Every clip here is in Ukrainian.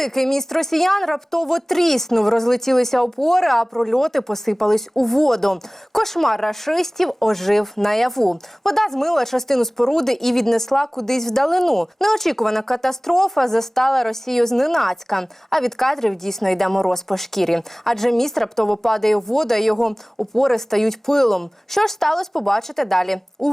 Великий міст росіян раптово тріснув, розлетілися опори, а прольоти посипались у воду. Кошмар рашистів ожив наяву. Вода змила частину споруди і віднесла кудись вдалину. Неочікувана катастрофа застала Росію зненацька. А від кадрів дійсно йде мороз по шкірі. Адже міст раптово падає в воду, а його опори стають пилом. Що ж сталося, побачите далі у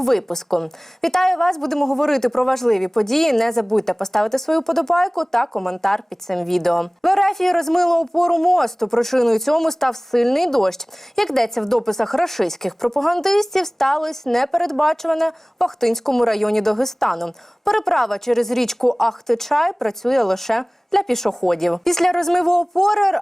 випуску. Вітаю вас! Будемо говорити про важливі події. Не забудьте поставити свою подобайку та коментар під цим відео. В Ерефії розмило опору мосту. Причиною цьому став сильний дощ. Як деться в дописах рашистських пропагандистів, сталося непередбачуване в Ахтинському районі Дагестану. Переправа через річку Ахтичай працює лише для пішоходів. Після розмиву опори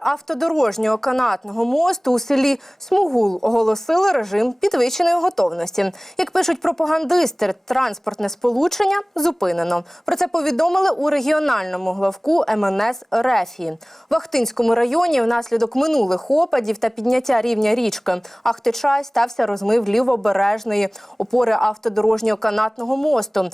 автодорожнього канатного мосту у селі Смугул оголосили режим підвищеної готовності. Як пишуть пропагандисти, транспортне сполучення зупинено. Про це повідомили у регіональному главку МНС Рефії. В Ахтинському районі внаслідок минулих опадів та підняття рівня річки Ахтичай стався розмив лівобережної опори автодорожнього канатного мосту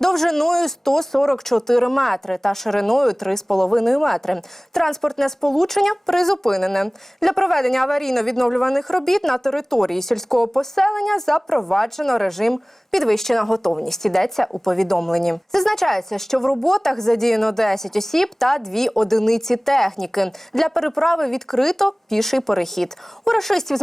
довжиною 144 метри та шириною 3,5 метри. Транспортне сполучення призупинене. Для проведення аварійно-відновлюваних робіт на території сільського поселення запроваджено режим підвищена готовність. Йдеться у повідомленні. Зазначається, що в роботах задіяно 10 осіб та дві одиниці техніки. Для переправи відкрито піший перехід. У рашистів з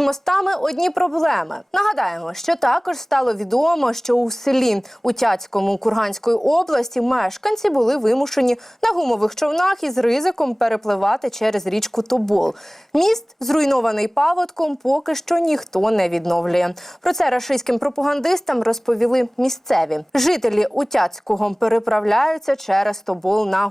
мостами одні проблеми. Нагадаємо, що також стало відомо, що у селі Утяцькому Курганської області мешканці були вимушені на гумових човнах із ризиком перепливати через річку Тобол. Міст, зруйнований паводком, поки що ніхто не відновлює. Про це рашистським пропагандистам розповіли місцеві. Жителі Утяцького переправляються через Тобол на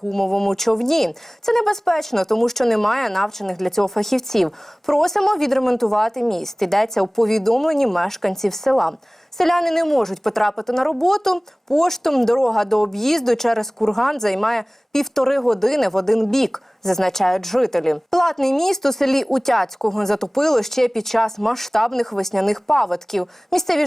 гумовому човні. Це небезпечно, тому що немає навчених для цього фахівців. Просимо відремонтувати міст. Йдеться у повідомленні мешканців села. Селяни не можуть потрапити на роботу. Поштом дорога до об'їзду через курган займає півтори години в один бік, зазначають жителі. Платний міст у селі Утяцького затопило ще під час масштабних весняних паводків. Місцеві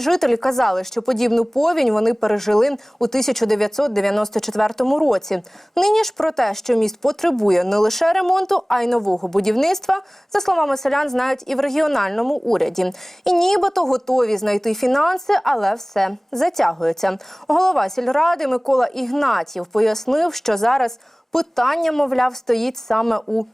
жителі казали, що подібну повінь вони пережили у 1994 році. Нині ж про те, що міст потребує не лише ремонту, а й нового будівництва, за словами селян, знають і в регіональному уряді. І нібито готові знайти фінанси, але все затягується. Голова сільради Микола Ігнатів пояснив, що зараз. Питання, мовляв, стоїть саме у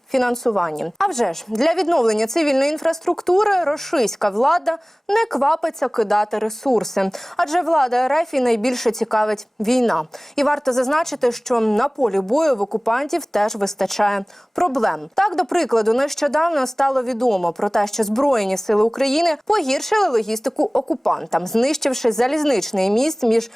фінансуванні. А вже ж для відновлення цивільної інфраструктури російська влада не квапиться кидати ресурси, адже влада РФ і найбільше цікавить війна. І варто зазначити, що на полі бою в окупантів теж вистачає проблем. Так, до прикладу, нещодавно стало відомо про те, що збройні сили України погіршили логістику окупантам, знищивши залізничний міст між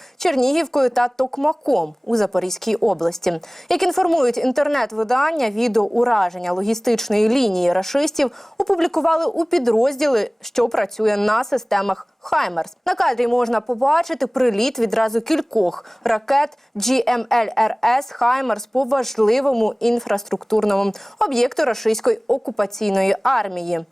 Чернігівкою та Токмаком у Запорізькій області. Як інформує Інформують інтернет-видання, відео ураження логістичної лінії рашистів опублікували у підрозділи, що працює на системах Хаймерс. На кадрі можна побачити приліт відразу кількох ракет GMLRS Хаймерс по важливому інфраструктурному об'єкту рашистської окупаційної армії.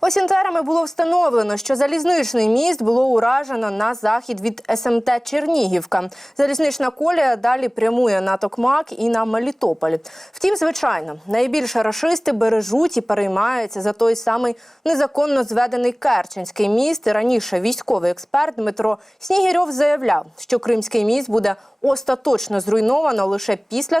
Осінтерами було встановлено, що залізничний міст було уражено на захід від СМТ Чернігівка. Залізнична колія далі прямує на Токмак і на Мелітополь. Втім, звичайно, найбільше рашисти бережуть і переймаються за той самий незаконно зведений Керченський міст. Раніше військовий експерт Дмитро Снігірьов заявляв, що Кримський міст буде остаточно зруйновано лише після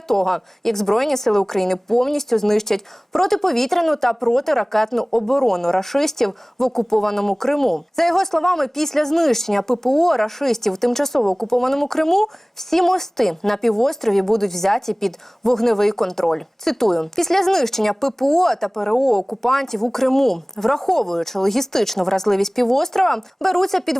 того, як Збройні сили України повністю знищать протиповітряну та протиракетну оборону рашистів в окупованому Криму. За його словами, після знищення ППО рашистів в тимчасово окупованому Криму всі мости на півострові будуть взяті під вогневий контроль. Цитую: після знищення ППО та ПРО окупантів у Криму, враховуючи логістичну вразливість півострова, беруться під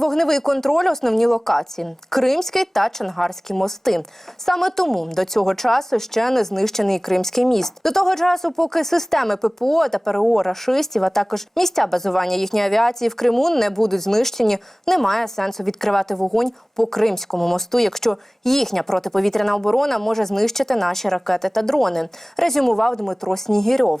вогневий контроль основні локації Кримський та Чангарський мости. Саме тому до цього часу ще не знищений Кримський міст. До того часу, поки системи ППО та ПРО рашистів, а також місця базування їхньої авіації в Криму не будуть знищені, немає сенсу відкривати вогонь по Кримському мосту, якщо їхня протиповітряна оборона може знищити наші ракети та дрони. Резюмував Дмитро Снігірьов.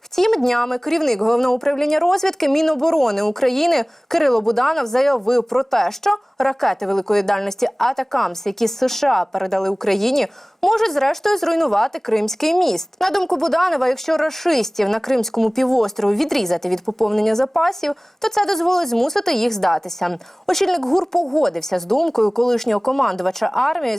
Втім, днями керівник головного управління розвідки Міноборони України Кирило Буданов заявив про те, що ракети великої дальності Атакамс, які США передали Україні, можуть зрештою зруйнувати Кримський міст. На думку Буданова, якщо рашистів на Кримському півострові відрізати від поповнення запасів, то це дозволить змусити їх здатися. Очільник ГУР погодився з думкою колишнього командувача армії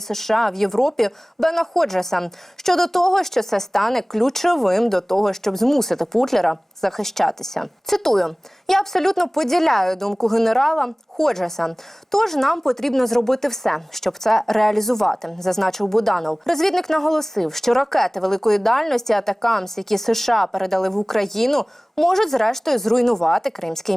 США в Європі Бена Ходжеса щодо того, що це стане ключовим до того, щоб змусити Путлера захищатися. Цитую: я абсолютно поділяю думку генерала Ходжеса. Тож нам потрібно зробити все, щоб це реалізувати, зазначив Буданов. Розвідник наголосив, що ракети великої дальності Атакамс, які США передали в Україну, можуть зрештою зруйнувати Кримський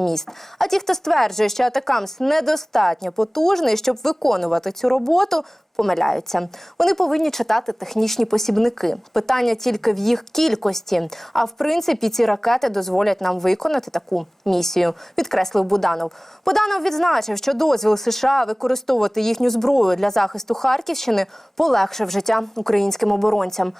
міст. А ті, хто стверджує, що Атакамс недостатньо потужний, щоб виконувати цю роботу. Помиляються. Вони повинні читати технічні посібники. Питання тільки в їх кількості. А в принципі, ці ракети дозволять нам виконати таку місію, підкреслив Буданов. Буданов відзначив, що дозвіл США використовувати їхню зброю для захисту Харківщини полегшив життя українським оборонцям.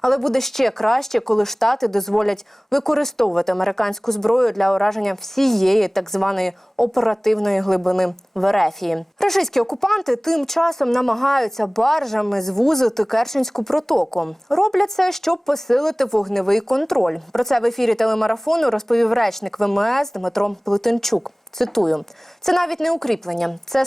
Але буде ще краще, коли штати дозволять використовувати американську зброю для ураження всієї так званої оперативної глибини в Ерефії. Рашистські окупанти тим часом намагаються баржами звузити Керченську протоку. Роблять це, щоб посилити вогневий контроль. Про це в ефірі телемарафону розповів речник ВМС Дмитро Плетенчук. Цитую: це навіть не укріплення, це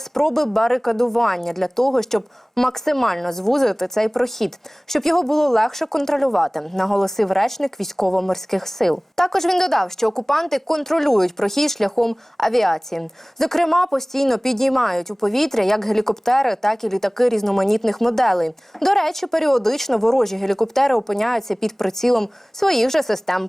спроби барикадування для того, щоб максимально звузити цей прохід, щоб його було легше контролювати, наголосив речник військово-морських сил. Також він додав, що окупанти контролюють прохід шляхом авіації. Зокрема, постійно підіймають у повітря як гелікоптери, так і літаки різноманітних моделей. До речі, періодично ворожі гелікоптери опиняються під прицілом своїх же систем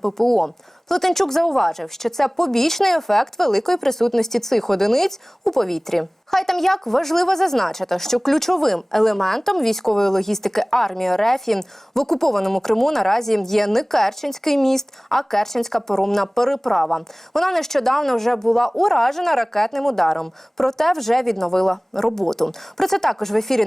ППО. Плетенчук зауважив, що це побічний ефект великої присутності цих одиниць у повітрі. Хай там як важливо зазначити, що ключовим елементом військової логістики армії РФ в окупованому Криму наразі є не Керченський міст, а Керченська поромна переправа. Вона нещодавно вже була уражена ракетним ударом, проте вже відновила роботу. Про це також в ефірі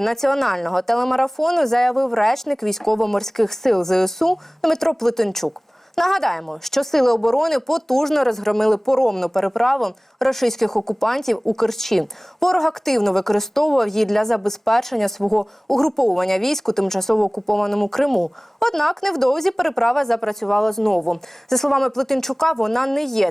національного телемарафону заявив речник військово-морських сил ЗСУ Дмитро Плетенчук. Нагадаємо, що сили оборони потужно розгромили поромну переправу рашистських окупантів у Керчі. Ворог активно використовував її для забезпечення свого угруповування військ у тимчасово окупованому Криму. Однак невдовзі переправа запрацювала знову. За словами Плетенчука, вона не є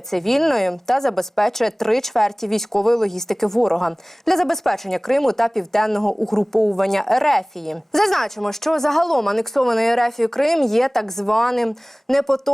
цивільною та забезпечує три чверті військової логістики ворога для забезпечення Криму та південного угруповування Ерефії. Зазначимо, що загалом анексований Ерефію Крим є так званим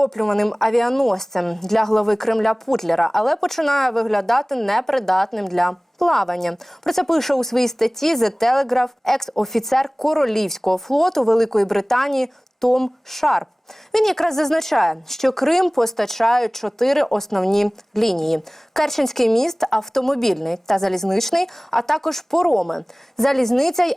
непотоплюваним авіаносцем для глави Кремля Путлера, але починає виглядати непридатним для. Плавання про це пише у своїй статті The Telegraph екс-офіцер Королівського флоту Великої Британії Том Шарп. Він якраз зазначає, що Крим постачають чотири основні лінії: Керченський міст, автомобільний та залізничний, а також пороми, залізниця й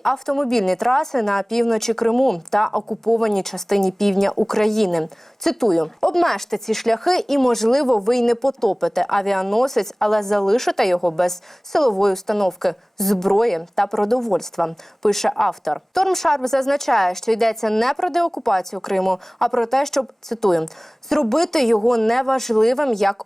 автомобільні траси на півночі Криму та окупованій частині півдня України. Цитую: обмежте ці шляхи, і можливо, ви й не потопите авіаносець, але залишите його без силової установки, зброї та продовольства. Пише автор. Торм Шарп зазначає, що йдеться не про деокупацію Криму, а про те, щоб цитую зробити його неважливим як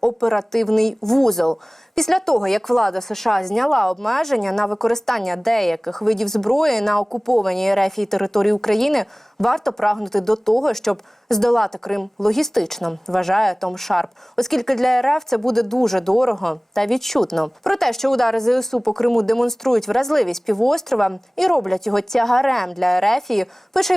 оперативний вузол. Після того, як влада США зняла обмеження на використання деяких видів зброї на окупованій РФ і території України, варто прагнути до того, щоб здолати Крим логістично, вважає Том Шарп, оскільки для РФ це буде дуже дорого та відчутно. Про те, що удари ЗСУ по Криму демонструють вразливість півострова і роблять його тягарем для РФ, пише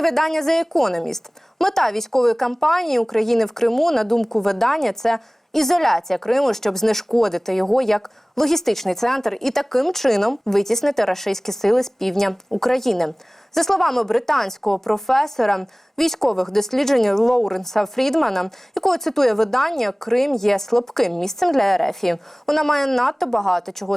видання The Economist. Мета військової кампанії України в Криму, на думку видання, це ізоляція Криму, щоб знешкодити його як логістичний центр і таким чином витіснити рашистські сили з півдня України. За словами британського професора військових досліджень Лоуренса Фрідмана, якого цитує видання, Крим є слабким місцем для РФ. Вона має надто багато чого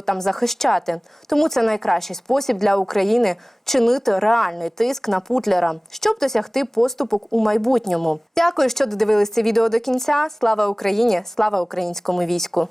там захищати. Тому це найкращий спосіб для України чинити реальний тиск на Путлера, щоб досягти поступок у майбутньому. Дякую, що додивились це відео до кінця. Слава Україні! Слава українському війську!